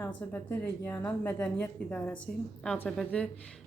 Ağcabədi Regional Mədəniyyət İdarəsi, Ağcabədi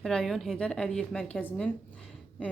Rayon Heydər Əliyev Mərkəzinin e,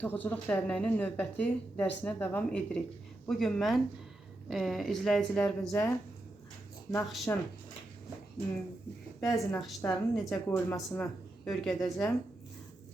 Toxuculuq Dərnəyinin növbəti dərsinə davam edirik. Bu gün mən e, izləyicilərimizə naxışın bəzi naxışların necə qoyulmasını öyrədəcəm.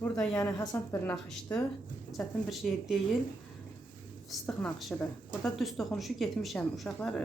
Burada yəni hasant bir naxışdır, çətin bir şey deyil. Fıstıq naxışıdır. Burada düz toxunuşu getmişəm. Uşaqlar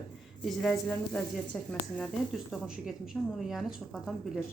izləyicilərimiz əziyyət çəkməsinlər deyə düz toxunuşu getmişəm. Bunu yəni çox adam bilir.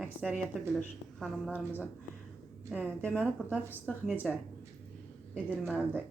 Əksəriyyəti bilir xanımlarımızın. E, deməli burada fıstıq necə edilməlidir?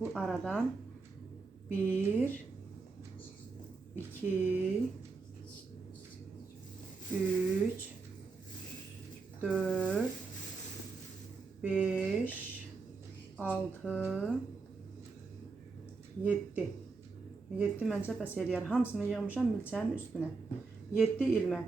Bu aradan 1 2 3 4 5 6 7 7 məncə bəs eləyər. Hamısını yığmışam milçənin üstünə. 7 ilmə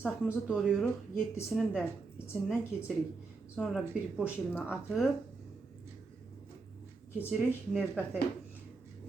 sapımızı doluyuruq. 7-sinin də içindən keçirik. Sonra bir boş ilmə atıb keçirik növbəti.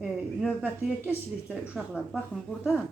E, növbətiyə keçirikdə uşaqlar baxın burada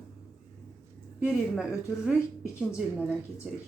bir ilmə ötürürük, ikinci ilmədən keçirik.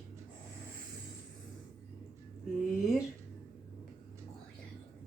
1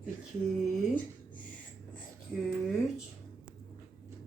2 3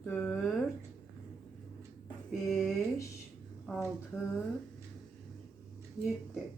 4 5 6 7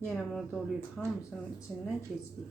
Yenə bunu doluyub hamısının içindən keçdik.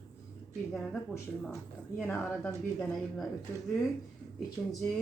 Bir dənə də boş ilmə atdıq. Yenə aradan bir dənə ilmə ötürürük. İkinci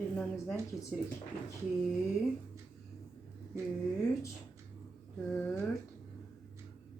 ilməmizdən keçirik. 2 3 4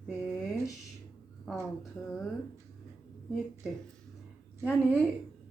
5 6 7 Yəni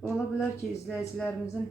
ola bilər ki, izləyicilərimizin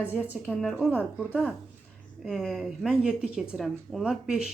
əziyyət çəkənlər olar. Burada e, mən 7 keçirəm. Onlar 5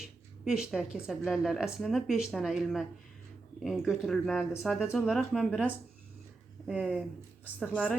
5 də keçə bilərlər. Əslində 5 dənə ilmə e, götürülməlidir. Sadəcə olaraq mən biraz e, fıstıqları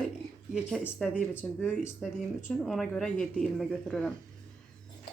yekə istədiyim üçün, böyük istədiyim üçün ona görə 7 ilmə götürürəm.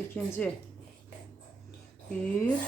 İkinci 1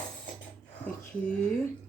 2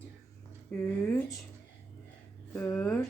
3 4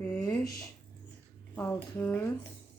5 6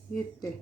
7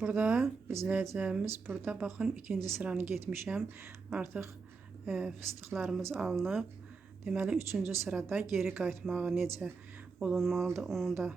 Burada izləyicilərimiz burada baxın ikinci sıranı getmişəm. Artıq e, fıstıqlarımız alınıb. Deməli üçüncü sırada geri qayıtmağı necə olunmalıdır onu da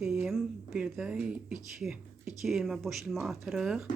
deyim. Bir də 2 2 ilmə boş ilmə atırıq.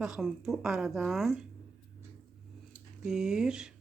Baxın bu aradan 1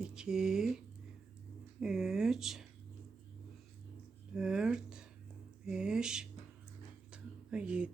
2 3 4 5 6 7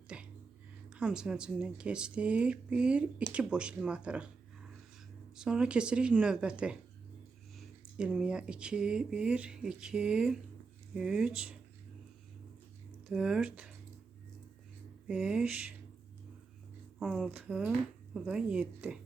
Hamısının içindən keçdik. 1 2 boş ilmə atırıq. Sonra keçirik növbəti ilmiyə 2 1 2 3 4 5 6 bu da 7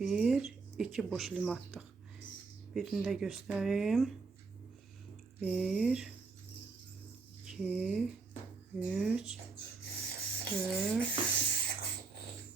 1 2 boş ilmə atdıq. Birini də göstərim. 1 2 3 4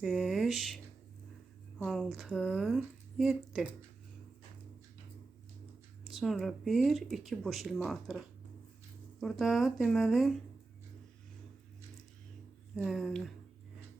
5 6 7 Sonra 1 2 boş ilmə atırıq. Burada deməli e,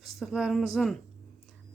fıstıqlarımızın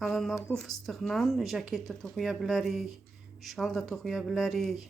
alınmaq bu fıstıqla jaket də toxuya bilərik, şal da toxuya bilərik.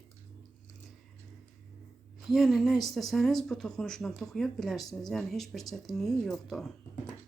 Yəni nə bu toxunuşla toxuya bilərsiniz. Yəni heç bir çətinliyi yoxdur.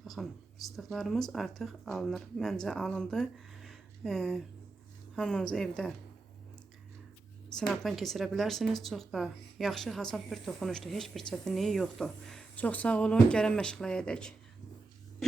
Baxın, fıstıqlarımız artıq alınır. Məncə alındı. E, hamınız evdə sınaqdan keçirə bilərsiniz. Çox da yaxşı, hasad bir toxunuşdur. Heç bir çətinliyi yoxdur. Çox sağ olun. Gəlin məşğələyə edək.